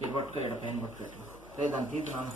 ఇటు పట్టుకో ఇక్కడ పైన పట్టుకో ఇట్లా లేదు దాన్ని తీద్దు నాన్న.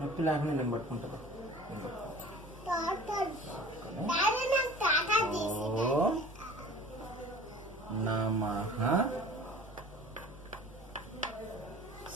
నొప్పి లేకుండా నేను పట్టుకుంటా నేను పట్టుకుంటా.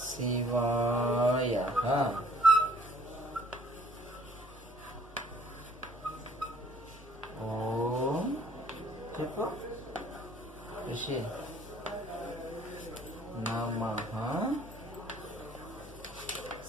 శివాయ. देखो। इसे नमः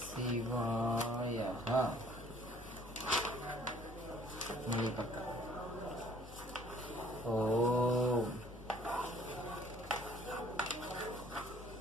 शिवाय। हाँ। पक्का।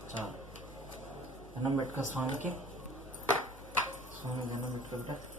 चल। जन्म स्वामी के स्वामी जन्म बैठ बेटा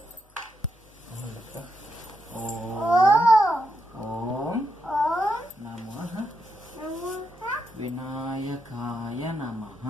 వినాయకాయ నమః.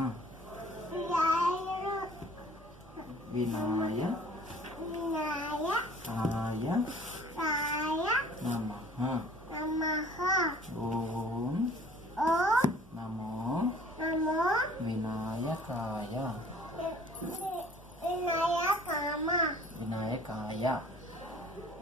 వినాయ కాయ నమః. ఓం నమో వినాయకాయ. వినాయకాయ.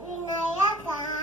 ఓం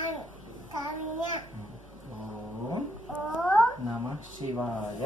నమ శివాయ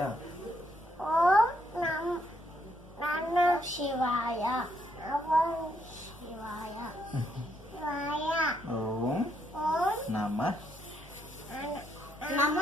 శివాయ. ఓం శివాయ. శివాయ. ఓం ఓం నమ నమ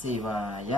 శివాయ.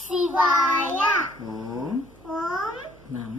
శివాయ ఓం ఓం నమ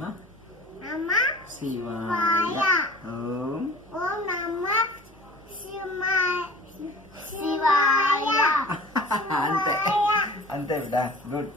నమ శివాయ. ఓం ఓం నమ శివాయ శివాయ. అంతే అంతే బిడ్డ గుడ్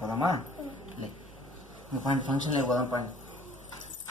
పోదామా? లే. పండి ఫంక్షన్ లేకపోదాం పండి